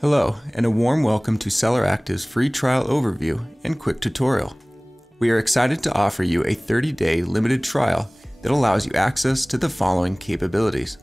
Hello, and a warm welcome to SellerActive's free trial overview and quick tutorial. We are excited to offer you a 30 day limited trial that allows you access to the following capabilities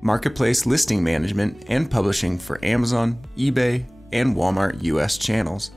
Marketplace listing management and publishing for Amazon, eBay, and Walmart US channels,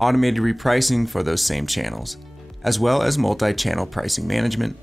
automated repricing for those same channels, as well as multi channel pricing management,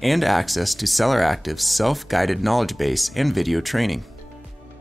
and access to SellerActive's self guided knowledge base and video training.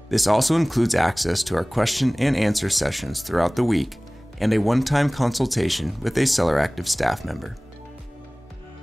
This also includes access to our question and answer sessions throughout the week and a one time consultation with a SellerActive staff member.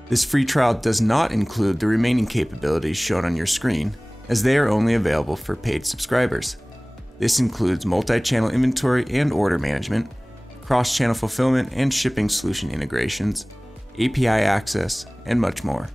This free trial does not include the remaining capabilities shown on your screen, as they are only available for paid subscribers. This includes multi channel inventory and order management, cross channel fulfillment and shipping solution integrations, API access, and much more.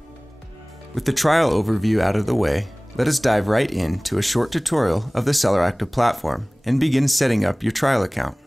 With the trial overview out of the way, let us dive right in to a short tutorial of the SellerActive platform and begin setting up your trial account.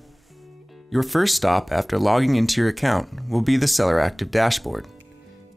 Your first stop after logging into your account will be the SellerActive dashboard.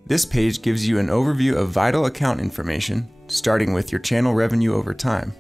This page gives you an overview of vital account information, starting with your channel revenue over time.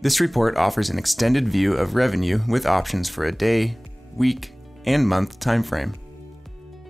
This report offers an extended view of revenue with options for a day, week, and month timeframe.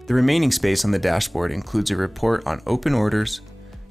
The remaining space on the dashboard includes a report on open orders,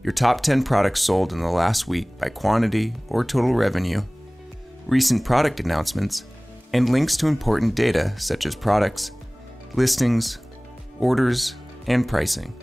your top 10 products sold in the last week by quantity or total revenue, recent product announcements, and links to important data such as products, listings, orders, and pricing.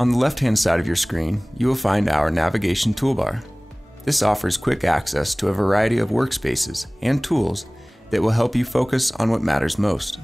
On the left hand side of your screen, you will find our navigation toolbar. This offers quick access to a variety of workspaces and tools that will help you focus on what matters most.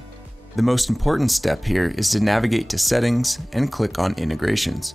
The most important step here is to navigate to Settings and click on Integrations.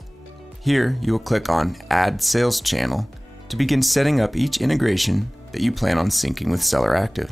Here, you will click on Add Sales Channel to begin setting up each integration that you plan on syncing with SellerActive.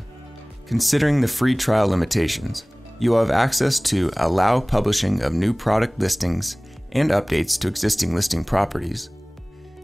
Considering the free trial limitations, you will have access to allow publishing of new product listings and updates to existing listing properties,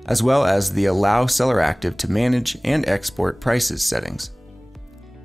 as well as the Allow SellerActive to manage and export prices settings.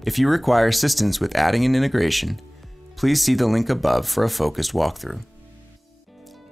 If you require assistance with adding an integration, please see the link above for a focused walkthrough.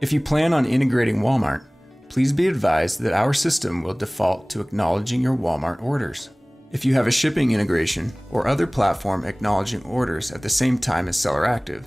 If you plan on integrating Walmart, please be advised that our system will default to acknowledging your Walmart orders. If you have a shipping integration or other platform acknowledging orders at the same time as SellerActive,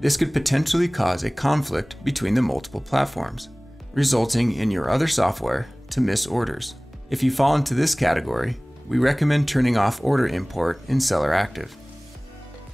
this could potentially cause a conflict between the multiple platforms, resulting in your other software to miss orders. If you fall into this category, we recommend turning off order import in SellerActive.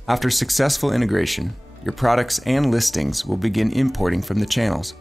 After successful integration, your products and listings will begin importing from the channels.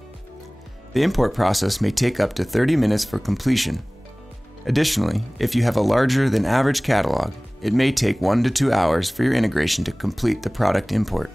The import process may take up to 30 minutes for completion. Additionally, if you have a larger than average catalog, it may take 1 to 2 hours for your integration to complete the product import.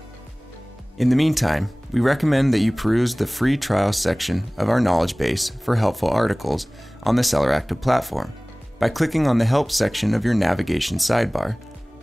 In the meantime, we recommend that you peruse the free trial section of our knowledge base for helpful articles on the SellerActive platform by clicking on the Help section of your navigation sidebar,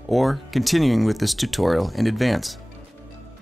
or continuing with this tutorial in advance.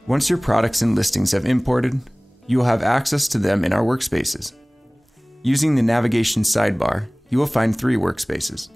Once your products and listings have imported, you will have access to them in our workspaces. Using the navigation sidebar, you will find three workspaces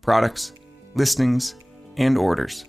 products, listings, and orders.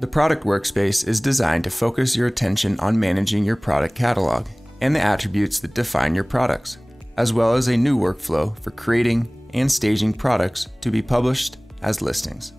The product workspace is designed to focus your attention on managing your product catalog and the attributes that define your products, as well as a new workflow for creating and staging products to be published as listings.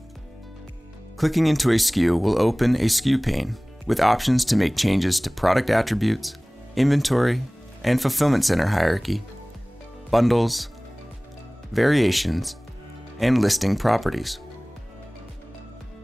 Clicking into a SKU will open a SKU pane with options to make changes to product attributes, inventory, and fulfillment center hierarchy, bundles, variations, and listing properties.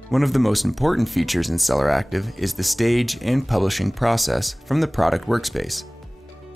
One of the most important features in SellerActive is the stage and publishing process from the product workspace.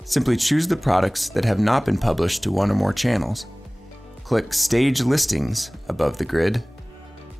Simply choose the products that have not been published to one or more channels. Click Stage Listings above the grid,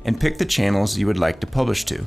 and pick the channels you would like to publish to.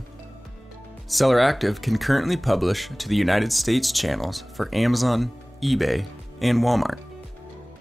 SellerActive can currently publish to the United States channels for Amazon, eBay, and Walmart.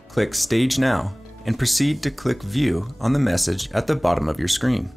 Click Stage Now and proceed to click View on the message at the bottom of your screen.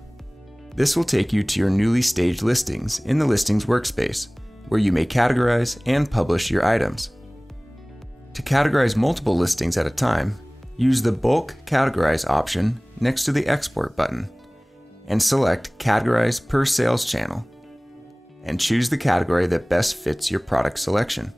This will take you to your newly staged listings in the Listings workspace, where you may categorize and publish your items. To categorize multiple listings at a time, use the Bulk Categorize option next to the Export button, and select Categorize per Sales Channel and choose the category that best fits your product selection.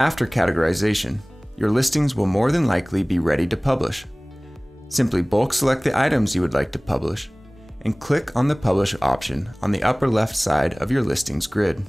After categorization, your listings will more than likely be ready to publish. Simply bulk select the items you would like to publish and click on the Publish option on the upper left side of your listings grid.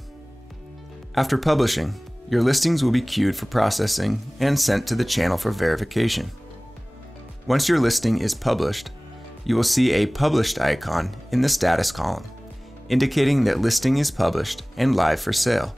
After publishing, your listings will be queued for processing and sent to the channel for verification. Once your listing is published, you will see a Published icon in the status column, indicating that listing is published and live for sale.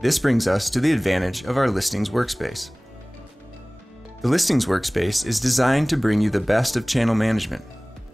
This brings us to the advantage of our Listings workspace. The Listings workspace is designed to bring you the best of channel management.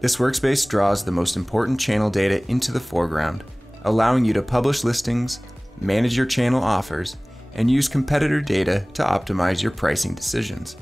This workspace draws the most important channel data into the foreground, allowing you to publish listings, manage your channel offers, and use competitor data to optimize your pricing decisions.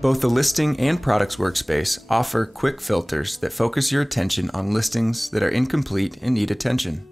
Both the Listing and Products workspace offer quick filters that focus your attention on listings that are incomplete and need attention,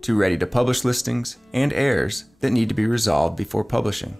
to ready to publish listings and errors that need to be resolved before publishing.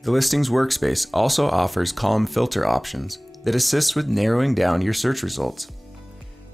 The Listings workspace also offers column filter options that assist with narrowing down your search results.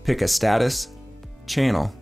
Pick a status, channel,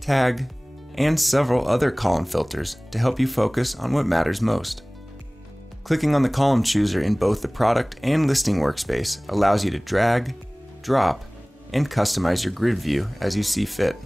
tag, and several other column filters to help you focus on what matters most. Clicking on the column chooser in both the product and listing workspace allows you to drag, drop, and customize your grid view as you see fit.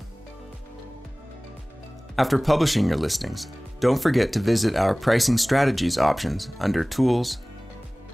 After publishing your listings, don't forget to visit our Pricing Strategies options under Tools,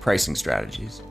Pricing Strategies.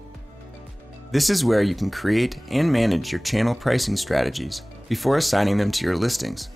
This is where you can create and manage your channel pricing strategies before assigning them to your listings.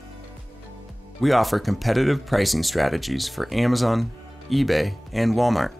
We offer competitive pricing strategies for Amazon, eBay, and Walmart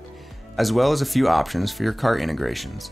as well as a few options for your cart integrations.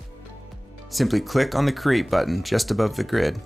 Simply click on the Create button just above the grid,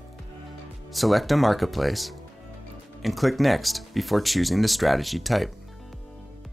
select a marketplace, and click Next before choosing the strategy type.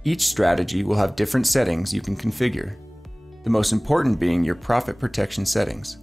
Each strategy will have different settings you can configure, the most important being your profit protection settings.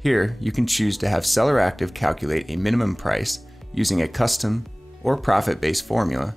Here, you can choose to have Seller Active calculate a minimum price using a custom or profit-based formula,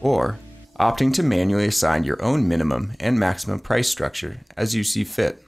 or opting to manually assign your own minimum and maximum price structure as you see fit.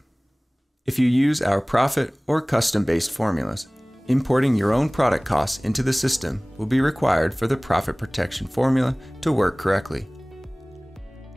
If you use our profit or custom based formulas, importing your own product costs into the system will be required for the profit protection formula to work correctly.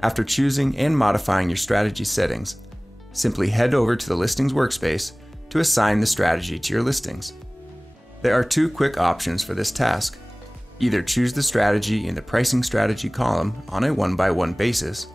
After choosing and modifying your strategy settings, simply head over to the Listings workspace to assign the strategy to your listings. There are two quick options for this task. Either choose the strategy in the pricing strategy column on a one by one basis,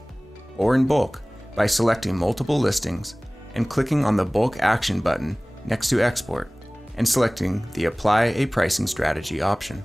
or in bulk by selecting multiple listings and clicking on the bulk action button next to export and selecting the apply a pricing strategy option.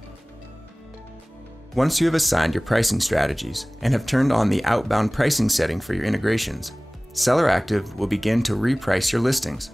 Once you have assigned your pricing strategies and have turned on the outbound pricing setting for your integrations, Seller Active will begin to reprice your listings.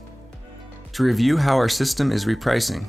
To review how our system is repricing,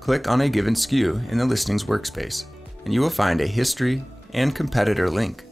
click on a given SKU in the Listings workspace and you will find a history and competitor link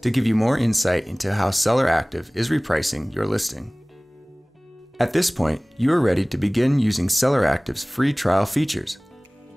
to give you more insight into how Seller Active is repricing your listing. At this point, you are ready to begin using Seller Active's free trial features.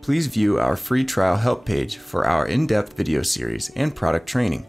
Please view our free trial help page for our in-depth video series and product training.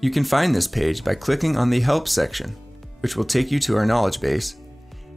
You can find this page by clicking on the Help section, which will take you to our knowledge base,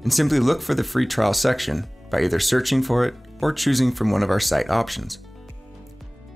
and simply look for the free trial section by either searching for it or choosing from one of our site options.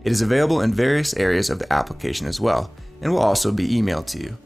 It is available in various areas of the application as well, and will also be emailed to you.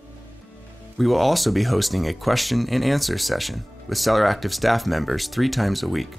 We will also be hosting a question and answer session with Seller Active staff members three times a week.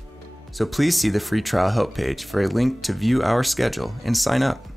So please see the free trial help page for a link to view our schedule and sign up.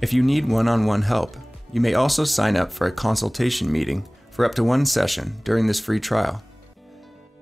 If you need one on one help, you may also sign up for a consultation meeting for up to one session during this free trial.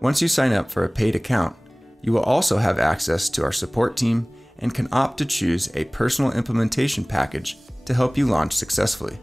Once you sign up for a paid account, you will also have access to our support team and can opt to choose a personal implementation package to help you launch successfully.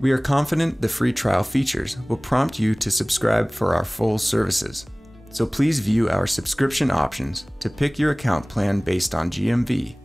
We are confident the free trial features will prompt you to subscribe for our full services. So please view our subscription options to pick your account plan based on GMV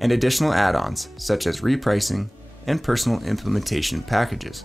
and additional add-ons such as repricing and personal implementation packages.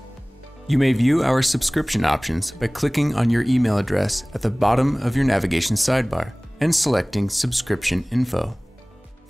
You may view our subscription options by clicking on your email address at the bottom of your navigation sidebar and selecting subscription info.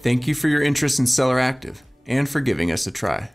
Thank you for your interest in Seller Active and for giving us a try.